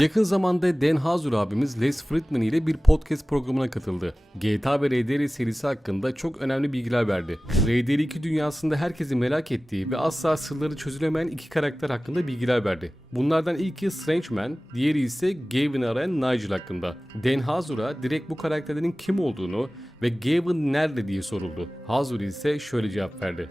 Yakın zamanda Dan Hazur abimiz Les Friedman ile bir podcast programına katıldı. GTA ve RDR serisi hakkında çok önemli bilgiler verdi. RDR 2 dünyasında herkesin merak ettiği ve asla sırları çözülemeyen iki karakter hakkında bilgiler verdi. Bunlardan ilki Strange Man, diğeri ise Gavin arayan Nigel hakkında. Dan Hazur'a direkt bu karakterlerin kim olduğunu ve Gavin nerede diye soruldu. Hazur ise şöyle cevap verdi.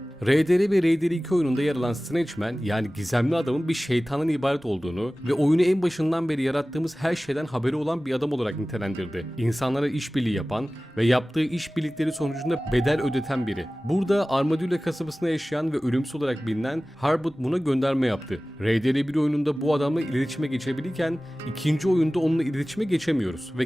RDR ve RDR 2 oyununda yer alan Strange Man yani gizemli adamın bir şeytanın ibaret olduğunu ve oyunu en başından beri yarattığımız her şeyden haberi olan bir adam olarak nitelendirdi. İnsanlara işbirliği yapan ve yaptığı işbirlikleri sonucunda bedel ödeten biri. Burada Armadillo kasabasında yaşayan ve ölümsüz olarak bilinen Harbut Moon'a gönderme yaptı. RDR 1 oyununda bu adamla iletişime geçebilirken ikinci oyunda onunla iletişime geçemiyoruz ve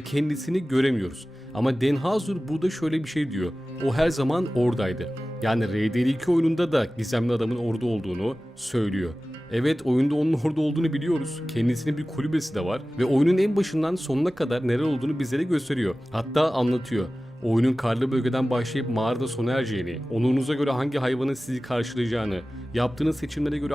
kendisini göremiyoruz. Ama Den Hazur burada şöyle bir şey diyor. O her zaman oradaydı. Yani RDR2 oyununda da gizemli adamın orada olduğunu söylüyor. Evet oyunda onun orada olduğunu biliyoruz. Kendisinin bir kulübesi de var. Ve oyunun en başından sonuna kadar neler olduğunu bizlere gösteriyor. Hatta anlatıyor. Oyunun karlı bölgeden başlayıp mağarada sona ereceğini, onurunuza göre hangi hayvanın sizi karşılayacağını, yaptığınız seçimlere göre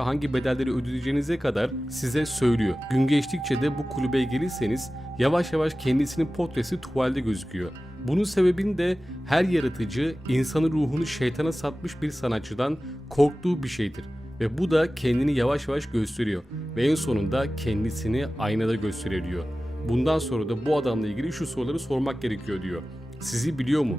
hangi bedelleri ödeyeceğinize kadar size söylüyor. Gün geçtikçe de bu kulübe gelirseniz yavaş yavaş kendisinin portresi tuvalde gözüküyor. Bunun sebebini de her yaratıcı insanın ruhunu şeytana satmış bir sanatçıdan korktuğu bir şeydir. Ve bu da kendini yavaş yavaş gösteriyor. Ve en sonunda kendisini aynada gösteriyor. Bundan sonra da bu adamla ilgili şu soruları sormak gerekiyor diyor. Sizi biliyor mu?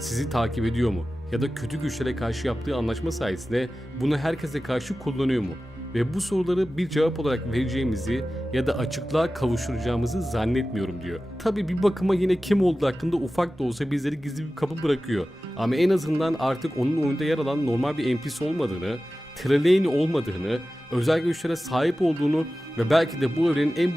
Sizi takip ediyor mu? Ya da kötü güçlere karşı yaptığı anlaşma sayesinde bunu herkese karşı kullanıyor mu? Ve bu soruları bir cevap olarak vereceğimizi ya da açıklığa kavuşturacağımızı zannetmiyorum diyor. Tabi bir bakıma yine kim olduğu hakkında ufak da olsa bizleri gizli bir kapı bırakıyor. Ama en azından artık onun oyunda yer alan normal bir NPC olmadığını, Trelane olmadığını, özel güçlere sahip olduğunu ve belki de bu evrenin en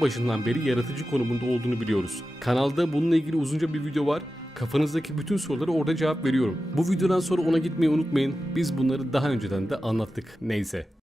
başından beri yaratıcı konumunda olduğunu biliyoruz. Kanalda bununla ilgili uzunca bir video var. Kafanızdaki bütün sorulara orada cevap veriyorum. Bu videodan sonra ona gitmeyi unutmayın. Biz bunları daha önceden de anlattık. Neyse.